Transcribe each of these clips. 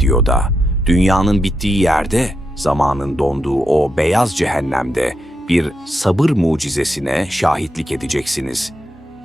videoda dünyanın bittiği yerde, zamanın donduğu o beyaz cehennemde bir sabır mucizesine şahitlik edeceksiniz.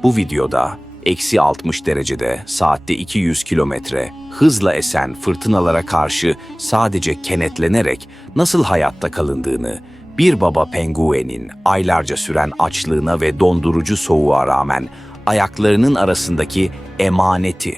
Bu videoda eksi 60 derecede saatte 200 kilometre hızla esen fırtınalara karşı sadece kenetlenerek nasıl hayatta kalındığını, bir baba penguenin aylarca süren açlığına ve dondurucu soğuğa rağmen ayaklarının arasındaki emaneti,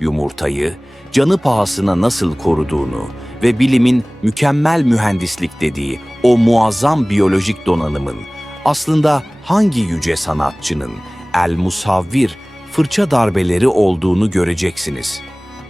yumurtayı, canı pahasına nasıl koruduğunu ve bilimin mükemmel mühendislik dediği o muazzam biyolojik donanımın aslında hangi yüce sanatçının El Musavvir fırça darbeleri olduğunu göreceksiniz.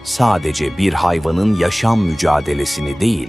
Sadece bir hayvanın yaşam mücadelesini değil,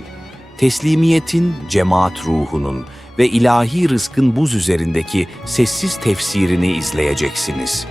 teslimiyetin, cemaat ruhunun ve ilahi rızkın buz üzerindeki sessiz tefsirini izleyeceksiniz.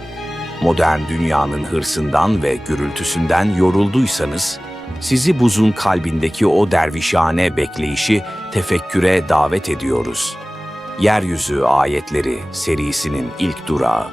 Modern dünyanın hırsından ve gürültüsünden yorulduysanız, sizi buzun kalbindeki o dervişane bekleyişi tefekküre davet ediyoruz. Yeryüzü Ayetleri serisinin ilk durağı,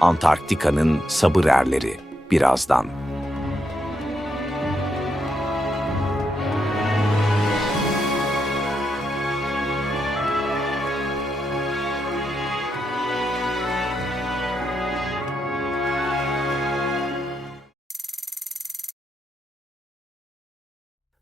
Antarktika'nın sabır erleri birazdan.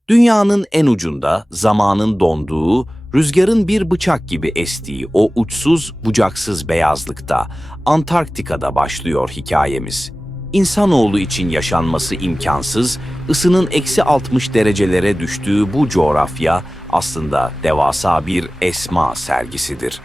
Dünyanın en ucunda zamanın donduğu, rüzgarın bir bıçak gibi estiği o uçsuz bucaksız beyazlıkta Antarktika'da başlıyor hikayemiz. İnsanoğlu için yaşanması imkansız, ısının eksi 60 derecelere düştüğü bu coğrafya aslında devasa bir esma sergisidir.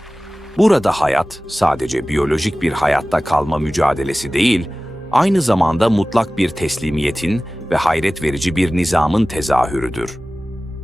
Burada hayat sadece biyolojik bir hayatta kalma mücadelesi değil, aynı zamanda mutlak bir teslimiyetin ve hayret verici bir nizamın tezahürüdür.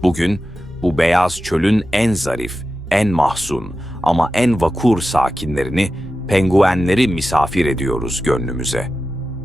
Bugün bu beyaz çölün en zarif, en mahzun ama en vakur sakinlerini, penguenleri misafir ediyoruz gönlümüze.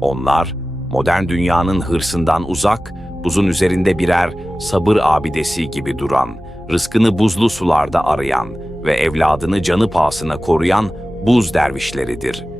Onlar, modern dünyanın hırsından uzak, buzun üzerinde birer sabır abidesi gibi duran, rızkını buzlu sularda arayan ve evladını canı pahasına koruyan buz dervişleridir.''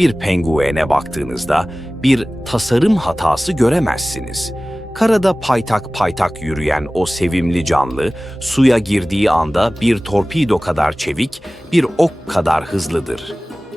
Bir penguene baktığınızda bir tasarım hatası göremezsiniz. Karada paytak paytak yürüyen o sevimli canlı, suya girdiği anda bir torpido kadar çevik, bir ok kadar hızlıdır.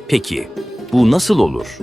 Peki, bu nasıl olur?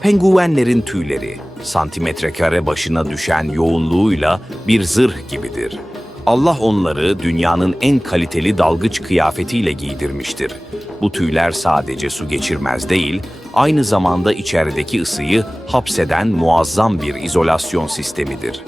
Penguenlerin tüyleri, santimetre kare başına düşen yoğunluğuyla bir zırh gibidir. Allah onları dünyanın en kaliteli dalgıç kıyafetiyle giydirmiştir. Bu tüyler sadece su geçirmez değil, aynı zamanda içerideki ısıyı hapseden muazzam bir izolasyon sistemidir.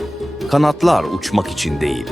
Kanatlar uçmak için değil,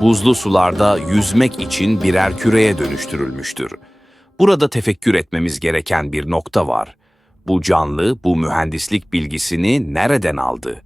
buzlu sularda yüzmek için birer küreye dönüştürülmüştür. Burada tefekkür etmemiz gereken bir nokta var. Bu canlı, bu mühendislik bilgisini nereden aldı?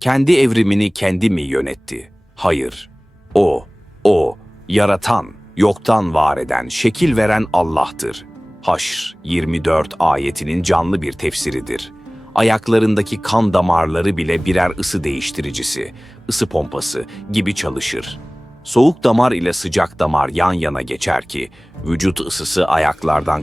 Kendi evrimini kendi mi yönetti? Hayır. O, o, yaratan, yoktan var eden, şekil veren Allah'tır. Haşr 24 ayetinin canlı bir tefsiridir. Ayaklarındaki kan damarları bile birer ısı değiştiricisi, ısı pompası gibi çalışır. Soğuk damar ile sıcak damar yan yana geçer ki vücut ısısı ayaklardan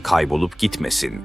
kaybolup gitmesin.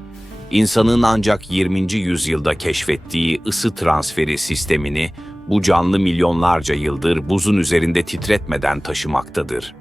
İnsanın ancak 20. yüzyılda keşfettiği ısı transferi sistemini bu canlı milyonlarca yıldır buzun üzerinde titretmeden taşımaktadır.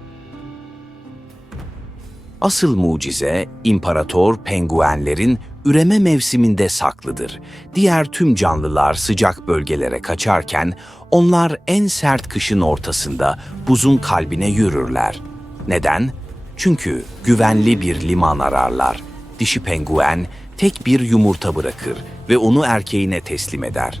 Asıl mucize imparator penguenlerin üreme mevsiminde saklıdır. Diğer tüm canlılar sıcak bölgelere kaçarken onlar en sert kışın ortasında buzun kalbine yürürler. Neden? Çünkü güvenli bir liman ararlar. Dişi penguen tek bir yumurta bırakır ve onu erkeğine teslim eder.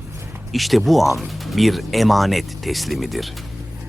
İşte bu an bir emanet teslimidir.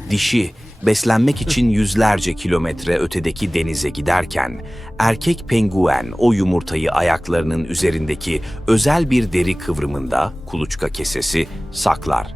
Dişi beslenmek için yüzlerce kilometre ötedeki denize giderken erkek penguen o yumurtayı ayaklarının üzerindeki özel bir deri kıvrımında kuluçka kesesi saklar.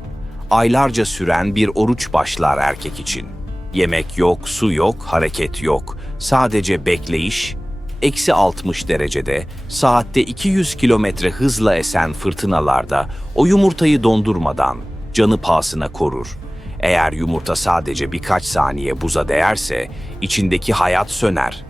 Aylarca süren bir oruç başlar erkek için. Yemek yok, su yok, hareket yok. Sadece bekleyiş, eksi 60 derecede, saatte 200 kilometre hızla esen fırtınalarda o yumurtayı dondurmadan canı pahasına korur. Eğer yumurta sadece birkaç saniye buza değerse içindeki hayat söner.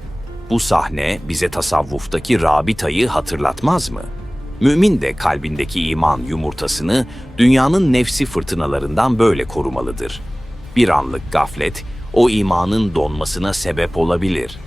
Bu sahne bize tasavvuftaki rabitayı hatırlatmaz mı? Mümin de kalbindeki iman yumurtasını dünyanın nefsi fırtınalarından böyle korumalıdır. Bir anlık gaflet o imanın donmasına sebep olabilir.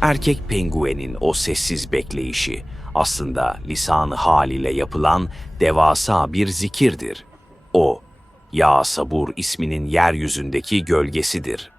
Erkek penguenin o sessiz bekleyişi aslında lisan haliyle yapılan devasa bir zikirdir. O, Ya Sabur isminin yeryüzündeki gölgesidir.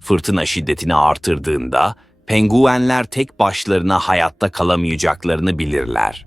Fırtına şiddetini artırdığında penguenler tek başlarına hayatta kalamayacaklarını bilirler.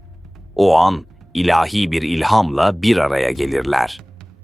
O an ilahi bir ilhamla bir araya gelirler.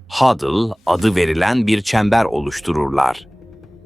Huddle adı verilen bir çember oluştururlar.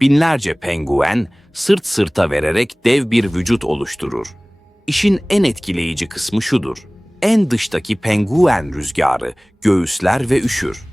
Binlerce penguen sırt sırta vererek dev bir vücut oluşturur. İşin en etkileyici kısmı şudur. En dıştaki penguen rüzgarı göğüsler ve üşür.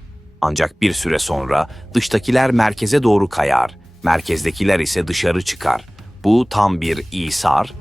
Ancak bir süre sonra dıştakiler merkeze doğru kayar, merkezdekiler ise dışarı çıkar. Bu tam bir isar,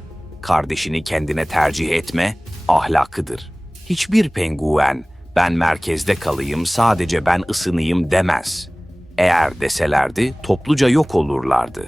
kardeşini kendine tercih etme ahlakıdır. Hiçbir penguen ben merkezde kalayım, sadece ben ısınayım demez. Eğer deselerdi topluca yok olurlardı.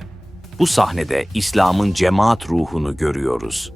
Bu sahnede İslam'ın cemaat ruhunu görüyoruz.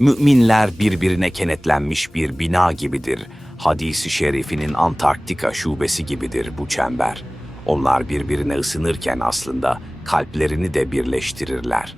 Müminler birbirine kenetlenmiş bir bina gibidir. Hadisi şerifinin Antarktika şubesi gibidir bu çember. Onlar birbirine ısınırken aslında kalplerini de birleştirirler.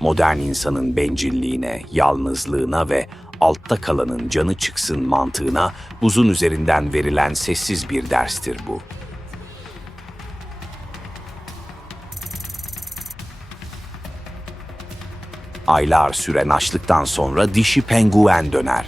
Modern insanın bencilliğine, yalnızlığına ve altta kalanın canı çıksın mantığına buzun üzerinden verilen sessiz bir derstir bu. Aylar süren açlıktan sonra dişi penguen döner.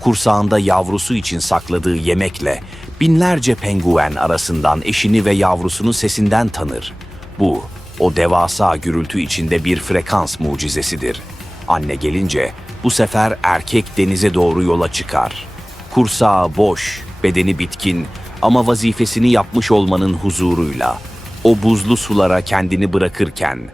Kursağında yavrusu için sakladığı yemekle binlerce penguen arasından eşini ve yavrusunu sesinden tanır. Bu, o devasa gürültü içinde bir frekans mucizesidir. Anne gelince bu sefer erkek denize doğru yola çıkar. Kursağı boş, bedeni bitkin ama vazifesini yapmış olmanın huzuruyla o buzlu sulara kendini bırakırken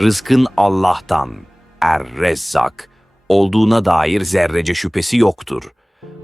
rızkın Allah'tan, Er-Rezzak olduğuna dair zerrece şüphesi yoktur.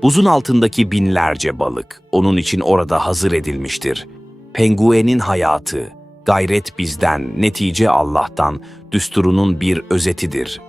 Buzun altındaki binlerce balık onun için orada hazır edilmiştir. Penguenin hayatı, gayret bizden, netice Allah'tan, düsturunun bir özetidir.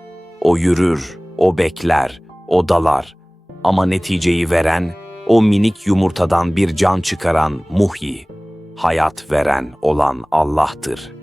O yürür, o bekler, o dalar. Ama neticeyi veren, o minik yumurtadan bir can çıkaran muhyi, hayat veren olan Allah'tır.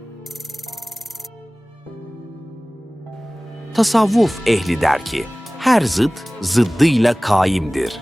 Tasavvuf ehli der ki, her zıt zıddıyla kaimdir.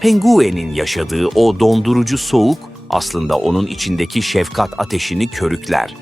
Penguenin yaşadığı o dondurucu soğuk aslında onun içindeki şefkat ateşini körükler.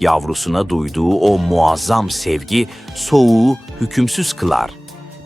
Yavrusuna duyduğu o muazzam sevgi soğuğu hükümsüz kılar.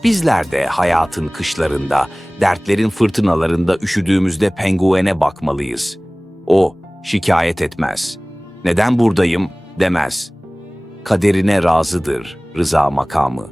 Bizler de hayatın kışlarında, dertlerin fırtınalarında üşüdüğümüzde penguene bakmalıyız. O şikayet etmez. Neden buradayım demez. Kaderine razıdır rıza makamı.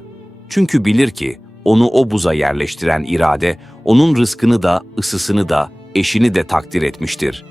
Çünkü bilir ki onu o buza yerleştiren irade, onun rızkını da, ısısını da, eşini de takdir etmiştir.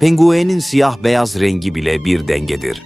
Penguenin siyah beyaz rengi bile bir dengedir.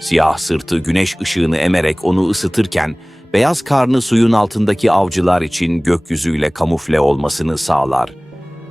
Siyah sırtı güneş ışığını emerek onu ısıtırken, beyaz karnı suyun altındaki avcılar için gökyüzüyle kamufle olmasını sağlar.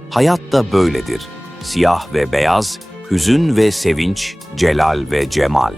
Hayat da böyledir. Siyah ve beyaz, hüzün ve sevinç, celal ve cemal.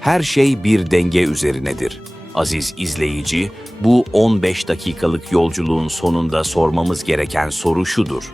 Her şey bir denge üzerinedir. Aziz izleyici, bu 15 dakikalık yolculuğun sonunda sormamız gereken soru şudur.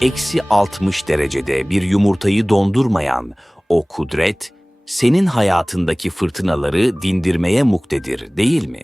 Eksi 60 derecede bir yumurtayı dondurmayan o kudret, senin hayatındaki fırtınaları dindirmeye muktedir değil mi?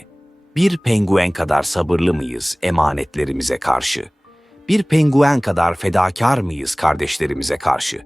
Bir penguen kadar sabırlı mıyız emanetlerimize karşı? Bir penguen kadar fedakar mıyız kardeşlerimize karşı?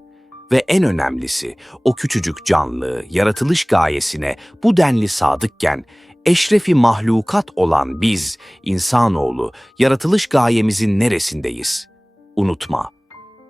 Ve en önemlisi o küçücük canlı, yaratılış gayesine bu denli sadıkken eşrefi mahlukat olan biz, insanoğlu, yaratılış gayemizin neresindeyiz? Unutma,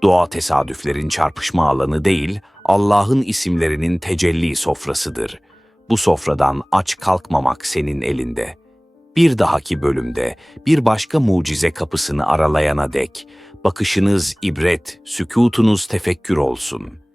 doğa tesadüflerin çarpışma alanı değil, Allah'ın isimlerinin tecelli sofrasıdır. Bu sofradan aç kalkmamak senin elinde. Bir dahaki bölümde bir başka mucize kapısını aralayana dek bakışınız ibret, sükutunuz tefekkür olsun.''